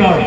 ਚਾਰ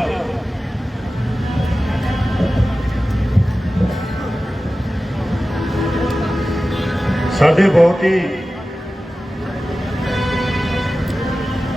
ਸਾਡੇ ਬਹੁਤ ਹੀ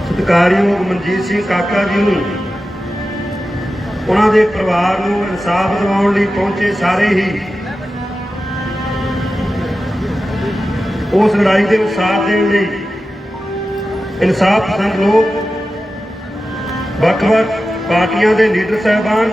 ਸਤਿਕਾਰਯੋਗ ਮਨਜੀਤ ਸਿੰਘ ਕਾਕਾ ਜੀ ਨੂੰ ਉਹਨਾਂ ਦੇ ਪਰਿਵਾਰ ਨੂੰ ਇਨਸਾਫ ਦਿਵਾਉਣ ਲਈ ਪਹੁੰਚੇ ਸਾਰੇ ਹੀ ਉਸ ਲੜਾਈ ਦੇ ਵਿੱਚ ਸਾਥ ਦੇਣ ਲਈ ਇਨਸਾਫ ਪਸੰਦ ਲੋਕ ਵੱਖ-ਵੱਖ ਪਾਰਟੀਆਂ ਦੇ ਲੀਡਰ ਸਾਹਿਬਾਨ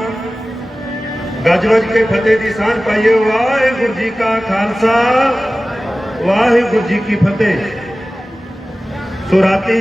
ਗੱਜ ਵੱਜ ਕੇ ਫਤਿਹ ਦੀ ਸਾਂਝ ਪਾਈਏ। ਵਾਹਿਗੁਰੂ ਜੀ ਕਾ ਖਾਲਸਾ, ਵਾਹਿਗੁਰੂ ਜੀ ਕੀ ਫਤਿਹ। ਸੋ ਰਾਤੀ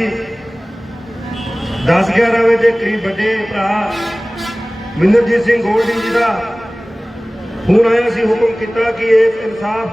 10 11 ਵਜੇ ਦੇ ਕਰੀਬ ਵੱਡੇ ਭਰਾ ਮਿੰਦਰਜੀਤ ਸਿੰਘ ਗੋਲਡੀ ਜੀ ਦਾ ਫੋਨ ਆਇਆ ਸੀ, ਹੁਕਮ ਕੀਤਾ ਕਿ ਇਸ ਇਨਸਾਫ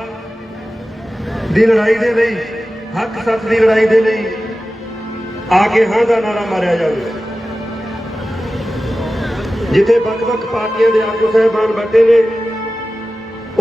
ਦੀ ਲੜਾਈ ਦੇ ਲਈ, ਹੱਕ ਸੱਚ ਦੀ ਲੜਾਈ ਦੇ ਲਈ ਆ ਕੇ ਹਾਂ ਦਾ ਨਾਰਾ ਮਾਰਿਆ ਜਾਵੇ। ਜਿੱਥੇ ਵੱਖ-ਵੱਖ ਪਾਰਟੀਆਂ ਦੇ ਆਗੂ ਸਾਹਿਬਾਨ ਬੈਠੇ ਨੇ,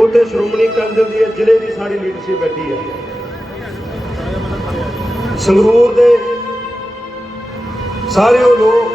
ਉੱਥੇ ਸ਼੍ਰੋਮਣੀ ਅਕਾਲੀ ਦਲ ਦੀ ਜ਼ਿਲ੍ਹੇ ਦੀ ਸਾਰੀ ਲੀਡਰਸ਼ਿਪ ਬੈਠੀ ਹੈ। ਸੰਗਰੂਰ ਦੇ ਸਾਰੇ ਉਹ ਲੋਕ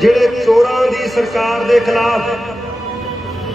ਜਿਹੜੇ ਚੋਰਾਂ ਦੀ ਸਰਕਾਰ ਦੇ ਖਿਲਾਫ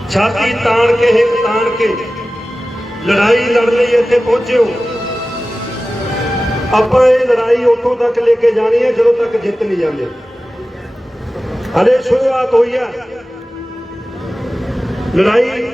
ਛਾਤੀ ਤਾਣ ਕੇ, ਹਿੱਕ ਤਾਣ ਕੇ ਲੜਾਈ ਲੜਨ ਲਈ ਇੱਥੇ ਪਹੁੰਚੇ ਹੋ। ਆਪਾਂ ਇਹ ਲੜਾਈ ਉੱਥੋਂ ਤੱਕ ਲੈ ਕੇ ਜਾਣੀ ਹੈ, ਜਦੋਂ ਤੱਕ ਜਿੱਤ ਨਹੀਂ ਜਾਂਦੇ। ਹਲੇ ਸ਼ੁਰੂਆਤ ਹੋਈ ਹੈ ਲੜਾਈ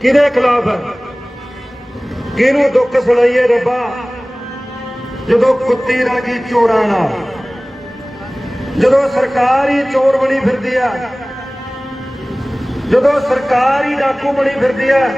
ਕਿਹਦੇ ਖਿਲਾਫ ਹੈ ਕਿਹਨੂੰ ਦੁੱਖ ਸੁਣਾਈਏ ਰੱਬਾ? ਜਦੋਂ ਕੁੱਤੀ ਰਾਗੀ ਚੋਰਾਂ ਨਾਲ। ਜਦੋਂ ਸਰਕਾਰ ਹੀ ਚੋਰ ਬਣੀ ਫਿਰਦੀ ਆ। ਜਦੋਂ ਸਰਕਾਰ ਹੀ ਡਾਕੂ ਬਣੀ ਫਿਰਦੀ ਆ।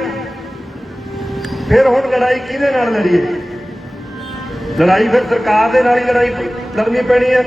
ਫਿਰ ਹੁਣ ਲੜਾਈ ਕਿਹਦੇ ਨਾਲ ਲੜੀਏ? ਲੜਾਈ ਫਿਰ ਸਰਕਾਰ ਦੇ ਨਾਲ ਹੀ ਲੜਾਈ ਲੜਨੀ ਪੈਣੀ ਹੈ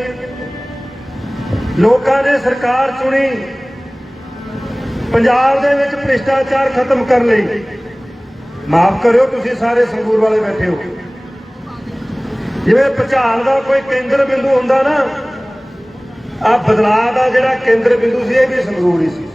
ਲੋਕਾਂ ਨੇ ਸਰਕਾਰ ਚੁਣੀ। ਪੰਜਾਬ ਦੇ ਵਿੱਚ ਭ੍ਰਿਸ਼ਟਾਚਾਰ ਖਤਮ ਕਰਨ ਲਈ। ਮਾਫ ਕਰਿਓ, ਤੁਸੀਂ ਸਾਰੇ ਸੰਗੂਰ ਵਾਲੇ ਬੈਠੇ ਹੋ। ਜਿਵੇਂ ਭਚਾਲ ਦਾ ਕੋਈ ਕੇਂਦਰ ਬਿੰਦੂ ਹੁੰਦਾ ਨਾ ਆ ਬਦਲਾਅ ਦਾ ਜਿਹੜਾ ਕੇਂਦਰ ਬਿੰਦੂ ਸੀ, ਇਹ ਵੀ ਸੰਗਰੂਰ ਹੀ ਸੀ।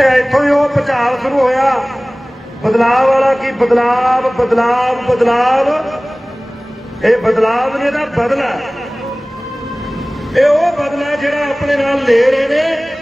ਇਹ ਇੱਥੋਂ ਹੀ ਉਹ ਭਚਾਲ ਸ਼ੁਰੂ ਹੋਇਆ। ਬਦਲਾਅ ਵਾਲਾ ਕੀ? ਬਦਲਾਵ ਬਦਲਾਵ ਬਦਲਾਵ। ਇਹ ਬਦਲਾਵ ਨਹੀਂ ਇਹਦਾ ਬਦਲਾ। ਇਹ ਉਹ ਬਦਲਾ ਜਿਹੜਾ ਆਪਣੇ ਨਾਲ ਲੈ ਰਹੇ ਨੇ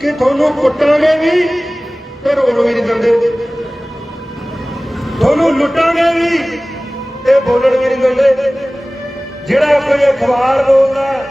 ਕਿ ਤੁਹਾਨੂੰ ਕੁੱਟਾਂਗੇ ਵੀ ਤੇ ਰੋਣ ਵੀ ਨਹੀਂ ਦਿੰਦੇ। ਤੁਹਾਨੂੰ ਲੁੱਟਾਂਗੇ ਵੀ ਤੇ ਬੋਲਣ ਵੀ ਨਹੀਂ ਦਿੰਦੇ। ਜਿਹੜਾ ਕੋਈ ਅਖਬਾਰ ਬੋਲਦਾ,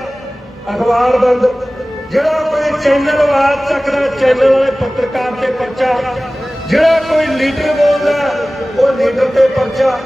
ਅਖਬਾਰ ਬੰਦ। ਜਿਹੜਾ ਕੋਈ ਚੈਨਲ ਆਵਾਜ਼ ਚੱਕਦਾ, ਚੈਨਲ ਵਾਲੇ ਪੱਤਰਕਾਰ ਤੇ ਪਰਚਾ। ਜਿਹੜਾ ਕੋਈ ਲੀਡਰ ਬੋਲਦਾ, ਉਹ ਲੀਡਰ ਤੇ ਪਰਚਾ।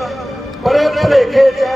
ਪਰ ਇਹ ਭਲੇਖੇ ਚ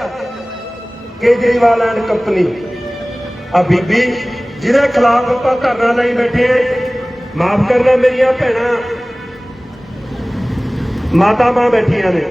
ਕੇਜਰੀਵਾਲ ਐਂਡ ਕੰਪਨੀ। ਆ ਬੀਬੀ, ਜਿਹਦੇ ਖਿਲਾਫ ਆਪਾਂ ਧਰਨਾ ਲਈ ਬੈਠੇ ਮਾਫ ਕਰਨਾ ਮੇਰੀਆਂ ਭੈਣਾਂ। ਮਾਤਾ ਮਾਂ ਬੈਠੀਆਂ ਨੇ।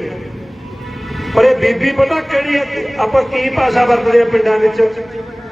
ਪਰ ਇਹ ਬੀਬੀ ਪਤਾ ਕਿਹੜੀ ਆਪਾਂ ਕੀ ਭਾਸ਼ਾ ਵਰਤਦੇ ਆ ਪਿੰਡਾਂ ਵਿੱਚ?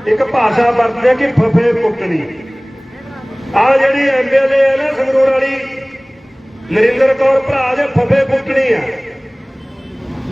ਇੱਕ ਭਾਸ਼ਾ ਵਰਤਦੇ ਆ ਕਿ ਫਫੇ ਕੁੱਟਣੀ ਆ ਜਿਹੜੀ ਐਮਐਲਏ ਹੈ ਨਾ ਸੰਗਰੂਰ ਵਾਲੀ, ਨਰਿੰਦਰ ਕੌਰ ਭਰਾ ਦੇ ਫਫੇ ਕੁੱਟਣੀ ਆ।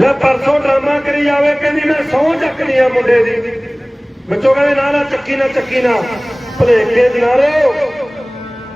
ਲੈ ਪਰਸੋਂ ਡਰਾਮਾ ਕਰੀ ਜਾਵੇ, ਕਹਿੰਦੀ ਮੈਂ ਸਹੁੰ ਚੱਕਣੀ ਆ ਮੁੰਡੇ ਦੀ। ਬੱਚੋ ਕਹਿੰਦੇ ਨਾ ਨਾ, ਚੱਕੀ ਨਾ ਚੱਕੀ ਨਾ। ਭਲੇਖੇ ਚ ਨਾ ਰਹੋ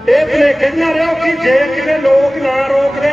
ਇਹ ਭਲੇਖੇ ਚ ਨਾ ਰਹੋ ਕਿ ਜੇ ਕਿਤੇ ਲੋਕ ਨਾ ਰੋਕਦੇ,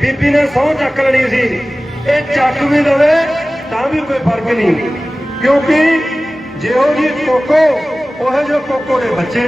ਬੀਬੀ ਨੇ ਸਹੁੰ ਚੱਕ ਲੈਣੀ ਸੀ। ਇਹ ਚੱਕ ਵੀ ਲਵੇ, ਤਾਂ ਵੀ ਕੋਈ ਫ਼ਰਕ ਨਹੀਂ। ਕਿਉਂਕਿ ਜਿਹੋ ਜੀ ਕੋਕੋ, ਉਹੋ ਜਿਹੇ ਕੋਕੋ ਦੇ ਬੱਚੇ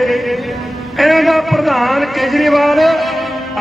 ਇਹਨਾਂ ਦਾ ਪ੍ਰਧਾਨ ਕੇਜਰੀਵਾਲ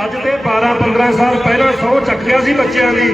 ਅੱਜ ਤੇ 12 15 ਸਾਲ ਪਹਿਲਾਂ ਸਹੁੰ ਚੱਕਿਆ ਸੀ ਬੱਚਿਆਂ ਦੀ।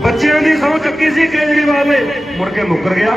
ਬੱਚਿਆਂ ਦੀ ਸਹੁੰ ਚੱਕੀ ਸੀ ਕੇਜਰੀਵਾਲ ਨੇ। ਮੁੜ ਕੇ ਮੁੱਕਰ ਗਿਆ।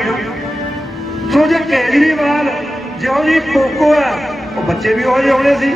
ਸੋ ਜੇ ਕੇਜਰੀਵਾਲ ਜਿਹੋ ਜੀ ਕੋਕੋ ਹੈ, ਉਹ ਬੱਚੇ ਵੀ ਉਹੋ ਜਿਹੇ ਹੋਣੇ ਸੀ।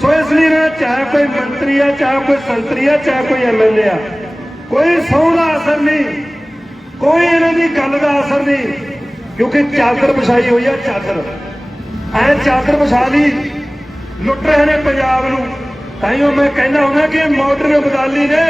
ਸੋ ਇਸ ਲਈ ਨਾ ਚਾਹੇ ਕੋਈ ਮੰਤਰੀ ਆ, ਚਾਹੇ ਕੋਈ ਸੰਤਰੀ ਆ, ਚਾਹੇ ਕੋਈ ਐਮਐਲਏ ਆ, ਕੋਈ ਸਹੁੰ ਦਾ ਅਸਰ ਨਹੀਂ, ਕੋਈ ਇਹਨਾਂ ਦੀ ਗੱਲ ਦਾ ਅਸਰ ਨਹੀਂ, ਕਿਉਂਕਿ ਚਾਦਰ ਵਿਛਾਈ ਹੋਈ ਆ ਚਾਦਰ। ਐ ਚਾਦਰ ਵਿਛਾ ਲਈ, ਲੁੱਟ ਰਹੇ ਨੇ ਪੰਜਾਬ ਨੂੰ। ਤਾਂ ਤਾਈਓ ਮੈਂ ਕਹਿੰਦਾ ਹੁੰਦਾ ਕਿ ਮਾਡਰਨ ਅਬਦਾਲੀ ਨੇ।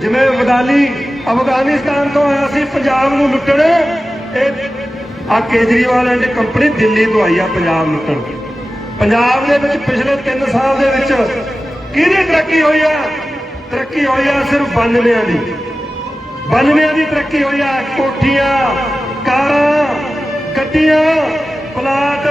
ਜਿਵੇਂ ਬਦਾਲੀ ਅਫਗਾਨਿਸਤਾਨ ਤੋਂ ਆਇਆ ਸੀ, ਪੰਜਾਬ ਨੂੰ ਲੁੱਟਣ, ਇਹ ਆ ਕੇਜਰੀਵਾਲ ਐਂਡ ਕੰਪਨੀ ਦਿੱਲੀ ਤੋਂ ਆਈ ਆ ਪੰਜਾਬ ਲੁੱਟਣ। ਪੰਜਾਬ ਦੇ ਵਿੱਚ ਪਿਛਲੇ 3 ਸਾਲ ਦੇ ਵਿੱਚ ਕਿਹਦੀ ਤਰੱਕੀ ਹੋਈ ਆ? ਤਰੱਕੀ ਹੋਈ ਆ ਸਿਰਫ 92 ਦੀ। 92 ਦੀ ਤਰੱਕੀ ਹੋਈ ਆ। ਕੋਠੀਆਂ, ਕਾਰਾਂ, ਗੱਡੀਆਂ, ਪਲਾਟ,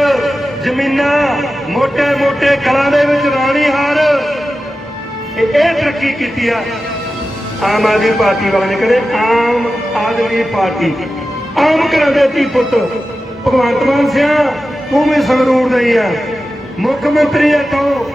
ਜ਼ਮੀਨਾਂ, ਮੋਟੇ ਮੋਟੇ ਕਲਾਂ ਦੇ ਵਿੱਚ ਰਾਣੀ ਹਾਰ। ਇਹ ਤਰੱਕੀ ਕੀਤੀ ਆ ਆਮ ਆਦਮੀ ਪਾਰਟੀ ਵਾਲਿਆਂ ਨੇ ਕਦੇ ਆਮ ਆਦਮੀ ਪਾਰਟੀ ਆਮ ਘਰਾਂ ਦੇ ਧੀ ਪੁੱਤ, ਭਗਵੰਤ ਮਾਨ ਸਿਆ, ਤੂੰ ਵੀ ਸੰਗਰੂਰ ਨਹੀਂ ਹੀ ਆ। ਮੁੱਖ ਮੰਤਰੀ ਇੱਥੋਂ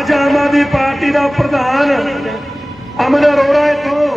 ਅੱਜ ਆਮ ਆਦਮੀ ਪਾਰਟੀ ਦਾ ਪ੍ਰਧਾਨ। ਅਮਨ ਅਰੋੜਾ ਇੱਥੋਂ,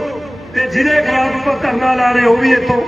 ਤੇ ਜਿਹਦੇ ਖਿਲਾਫ ਆਪਾਂ ਧਰਨਾ ਲਾ ਰਹੇ, ਉਹ ਵੀ ਇੱਥੋਂ।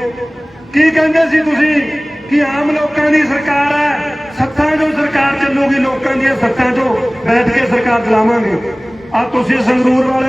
ਕੀ ਕਹਿੰਦੇ ਸੀ ਤੁਸੀਂ? ਕਿ ਆਮ ਲੋਕਾਂ ਦੀ ਸਰਕਾਰ ਹੈ, ਸੱਤਾਂ ਜੋ ਸਰਕਾਰ ਚੱਲੂਗੀ, ਲੋਕਾਂ ਦੀਆਂ ਸੱਤਾਂ 'ਚੋਂ ਬੈਠ ਕੇ ਸਰਕਾਰ ਚਲਾਵਾਂਗੇ। ਆ ਤੁਸੀਂ ਸੰਗਰੂਰ ਵਾਲੇ